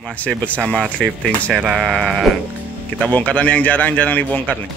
Masih bersama Thrifting Serang. Kita bongkaran yang jarang-jarang dibongkar nih.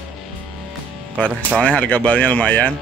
Soalnya harga balnya lumayan,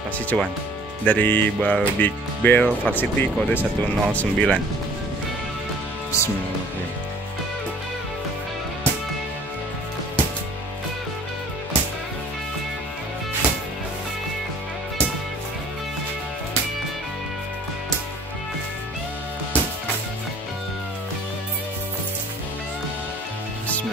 pasti cuan. Dari Big Bell Varsity kode 109. Bismillahirrahmanirrahim.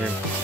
Bismillahirrahmanirrahim.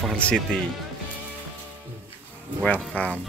Varsity. Welcome.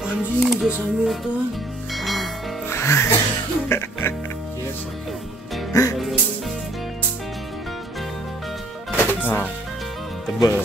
Anjing, jasa Milton. Oh, tebel.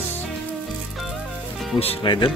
Push rider.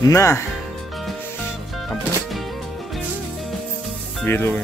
Nah, kampus biru.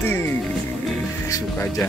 Tuh, suka aja.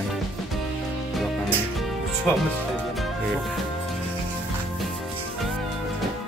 Belakangnya.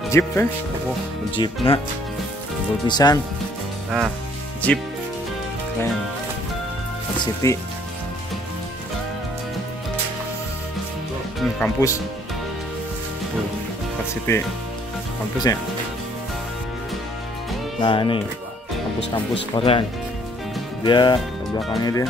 Jeep ya? Oh, Jeep nak. Tebel pisan. Nah, Jeep. Keren. City. Hmm, kampus. Tuh, City. Kampusnya. Nah, ini kampus-kampus keren. Dia belakangnya dia.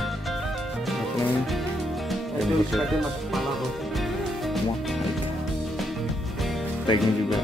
Apa namanya? Itu tadi masuk kok. semua tagnya juga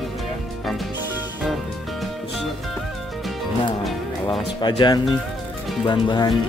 kampus Terus, nah kalau masuk aja nih bahan-bahan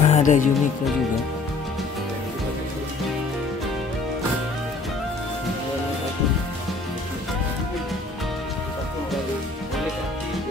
Nah, ada Uniqlo juga.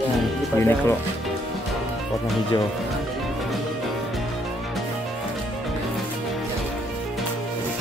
nah, Uniqlo warna hijau.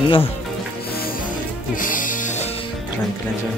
Nah. Keren keren coy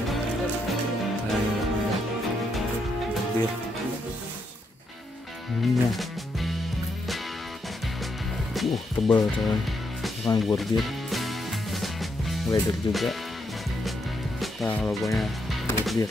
keren bir nah uh tebal coy. Bukan bordir leather juga. Nah logonya bordir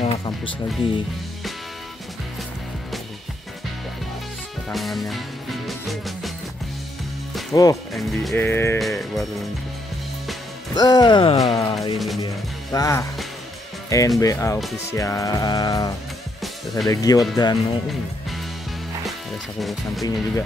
ah kampus lagi. Tangannya. Oh NBA baru ah ini dia. Ah NBA official. Terus ada Giordano. Uh, ada satu sampingnya juga.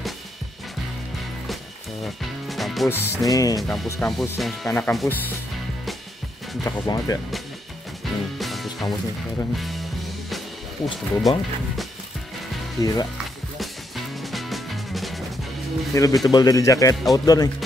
Kampus nih kampus-kampus yang anak kampus. Ini cakep banget ya. Nih kampus-kampusnya sekarang. Uh tebel banget. Gila. Ini lebih tebal dari jaket outdoor nih.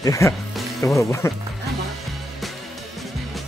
Ya tebal banget.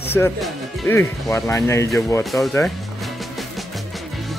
Set. Ih warnanya hijau botol coy.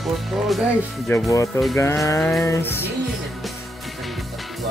Botol guys. hijau botol guys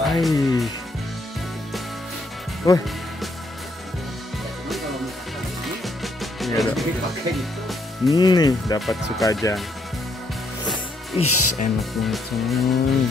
Hai. Wah. Ini ada. Ini dapat sukajan. Ih, enak banget cuy.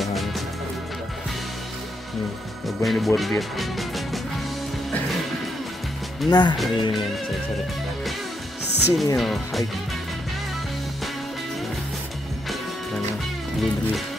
Banget. Nih, logonya di bordir. Nah, ini saya cari. Sini loh, hai. Banyak blue. Ini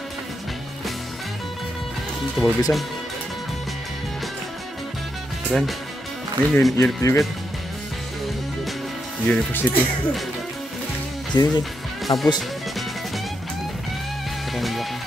tebal pisan. Keren. Ini unit unit juga tuh. University. Sini nih, kampus. Keren belakang.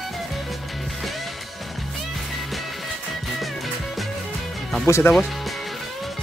Kampus ya bos?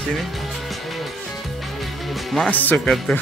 Sini. Masuk kan tuh.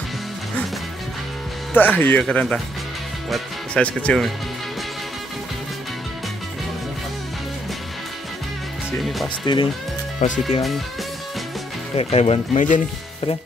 Tah iya keren tah. Buat size kecil nih. sih ini pasti nih pasti tiang anu, kayak kayak bahan kemeja nih keren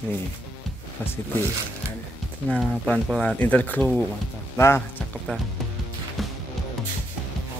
nih pasti nah pelan pelan intercrew mantap nah cakep dah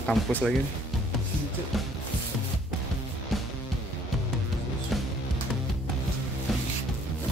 kampus lagi nih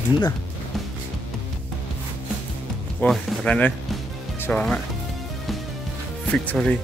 Nah. Wah, keren ya. Selamat. Victory.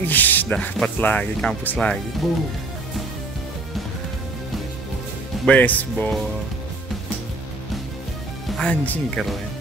Ih, dapat lagi kampus lagi. Boom. Baseball. Anjing keren.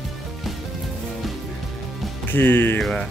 Gila.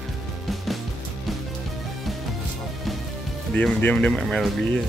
Diam diam diam MLB ya.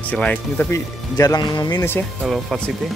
Masih like nih tapi jarang minus ya kalau varsity.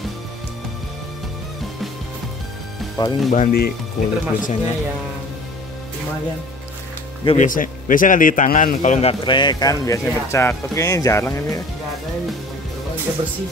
Paling bahan di Ini kulit termasuknya biasanya. yang lumayan. Gak biasa, biasanya kan di tangan kalau Iya, nggak krek kan biasanya iya. bercak. Tapi kayaknya jarang ini ya. Nggak ada yang dia bersih.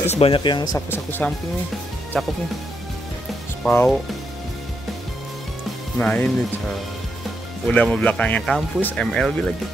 Terus banyak yang saku-saku samping nih, cakep nih. Spau. Nah ini coy. Udah mau belakangnya kampus, MLB lagi.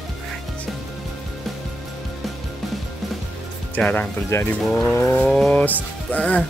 Jarang terjadi bos. Ah,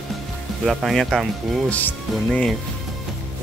belakangnya kampus, unik.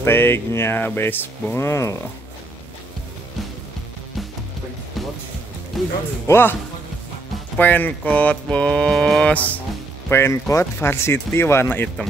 Tagnya baseball. Wah, Pencoat bos. Pencoat varsity warna hitam.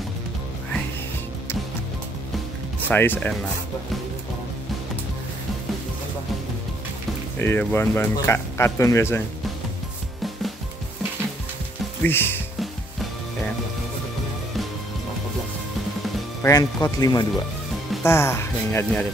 Size enak. Iya bahan-bahan ka- katun biasanya. Wih. Enak. Pencoat 52. Tah, yang nyari-nyari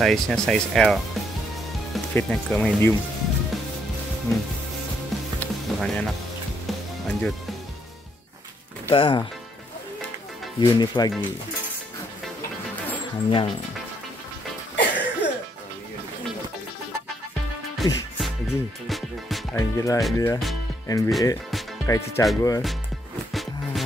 pencoat. Size-nya size L. Fitnya ke medium. Hmm. Bahannya enak. Lanjut. Tah. Unik lagi. Hanyang. Lagi. Anjir lah dia NBA kayak Chicago.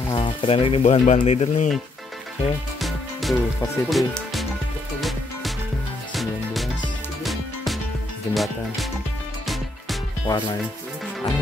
Ah, keren ini bahan-bahan leader nih. Oke. Tuh, pas itu. Warnanya. Ah.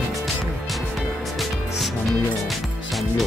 samyo samyo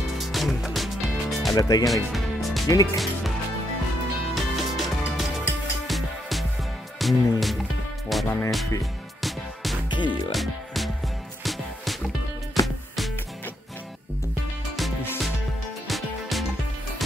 ada tagnya lagi. Unik. Ini warna navy gila.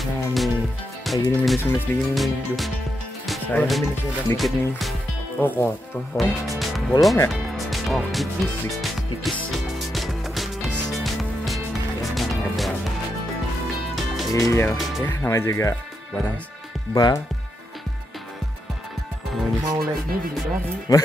Nah nih kayak gini minus minus gini nih. Duh. saya Oh, dikit nih. Oh kotor. oh bolong ya Oh tipis. Tipis Tipis. ya namanya berapa iya ya namanya juga barang ba Mau Mau live ini dihindari.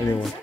ini what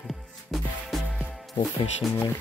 oh fashion wear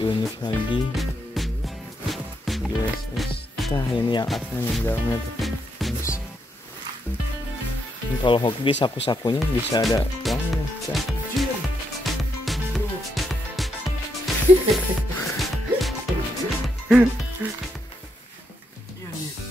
unik lagi USS tah ini yang atasnya yang dalamnya tuh kalau hoki saku-sakunya bisa ada uangnya. Iya.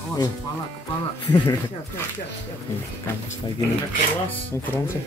Awas kepala kepala. Siap siap siap siap. Kampus lagi nih Keras. ini keren sih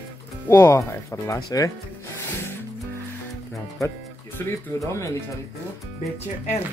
wah Everlast eh dapat Justru itu dong yang lisan itu BCR.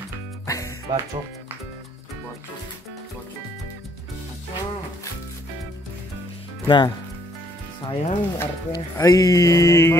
Bacok. Nah Sayang artnya. Ai,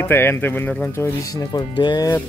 TNT beneran coy di sini jauh.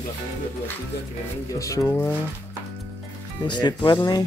Joshua. Ini streetwear nih.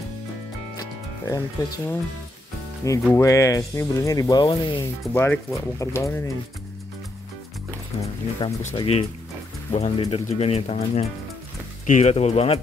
TNT coy. Ini gue, ini belinya di bawah nih, kebalik bongkar bawahnya nih. Nah, ini kampus lagi. Bahan leader juga nih tangannya. Gila tebal banget.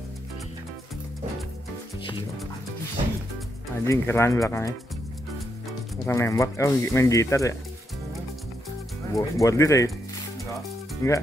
Gila. Anjing keren belakangnya. Keren nembak. Oh, main gitar ya? Buat buat dia ya? Enggak. Enggak.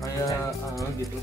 Kayak ah gitu.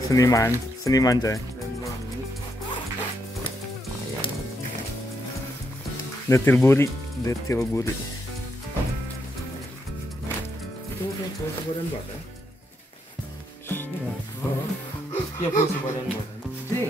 Seniman, seniman coy. Detil buri, detil buri. Itu kayak full sebadan badan. Iya full sebadan badan. Sih.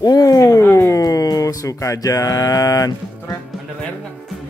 Uh, Sukajan. Betul ya? Underwear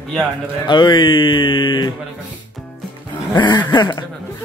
Iya underwear. Oi,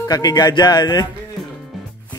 kaki. gajah aja.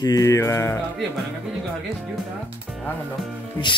Gila. Iya badan kaki juga harganya sejuta. Jangan dong. Wis,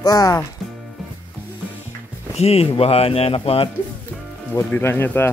wah. Ih, bahannya enak banget. Buat ditanya ta.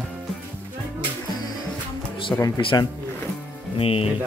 serem pisan nih nih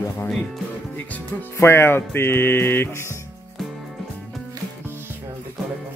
belakangnya X bro Veltix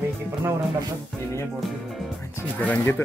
Memiliki pernah orang dapat ininya bordir Anjing, keren gitu.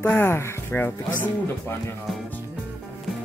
Tah Veltix aduh depannya haus.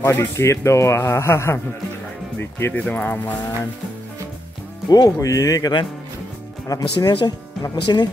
Oh dikit doang. Dikit itu mah aman. Uh ini keren. Anak mesinnya coy. Anak mesin nih.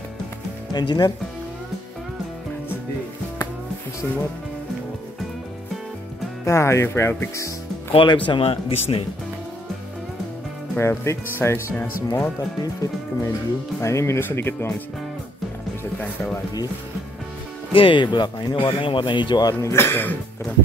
Engineer. Mesin buat. Nah, ya Veltix collab sama Disney. Veltix size-nya small tapi fit ke medium. Nah, ini minusnya dikit doang sih. Nah, bisa tempel lagi. Oke, belakang ini warnanya warna hijau army gitu kan. Keren.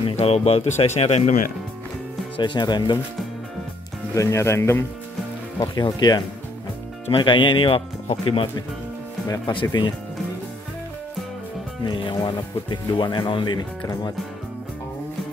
Ini kalau bal tuh size-nya random ya. Size-nya random. Brandnya random. Hoki-hokian. Cuman kayaknya ini hoki banget nih. Banyak varsity-nya. Nih yang warna putih, the one and only nih, keren banget.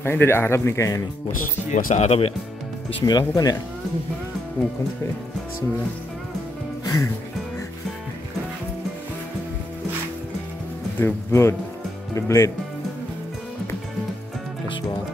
Kayaknya dari Arab nih kayaknya nih, bos. Bahasa Arab ya. Bismillah bukan ya? Bukan kayak Bismillah. the blood, the blade. Casual.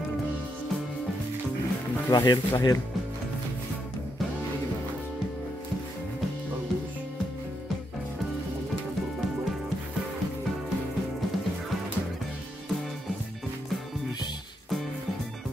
Terakhir, terakhir.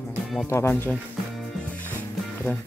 bagus motoran coy keren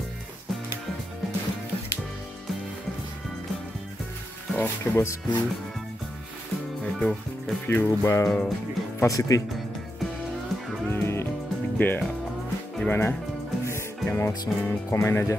oke bosku. Nah itu review bal Varsity. Dari Big Bear gimana? Yang mau langsung komen aja.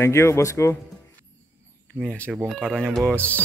Thank you bosku. Ini hasil bongkarannya bos.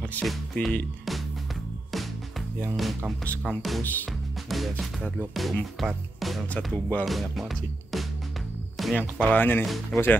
Varsity yang kampus-kampus. Ada sekitar 24 dalam satu bal banyak banget sih ini yang kepalanya nih. Ya bos ya?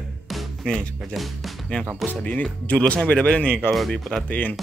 Nih sekalian ini yang kampus tadi. Ini jurusnya beda-beda nih kalau diperhatiin.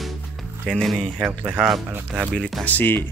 Kayak ini nih health rehab alat rehabilitasi.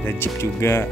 Ada jeep juga.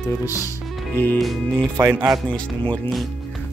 Terus ini fine art nih seni murni.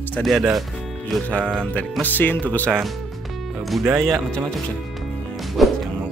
Terus tadi ada jurusan teknik mesin jurusan eh, budaya macam-macam sih. Ini buat yang mau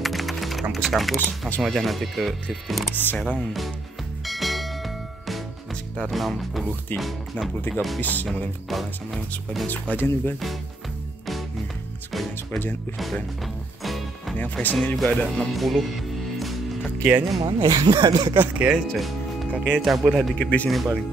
kampus-kampus langsung aja nanti ke Drifting Serang sekitar 63 63 piece yang mulai kepala sama yang sukajan sukajan juga. Hmm, sukajan sukajan wih keren. Ini yang fashionnya juga ada 60 kakiannya mana ya? Nggak ada kakiannya coy. Kakinya campur lah dikit di sini paling.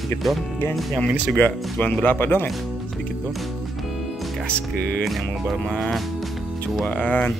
Sedikit doang kakiannya. Yang ini juga cuma berapa doang ya? Sedikit doang. Gaskeun yang mau mah cuan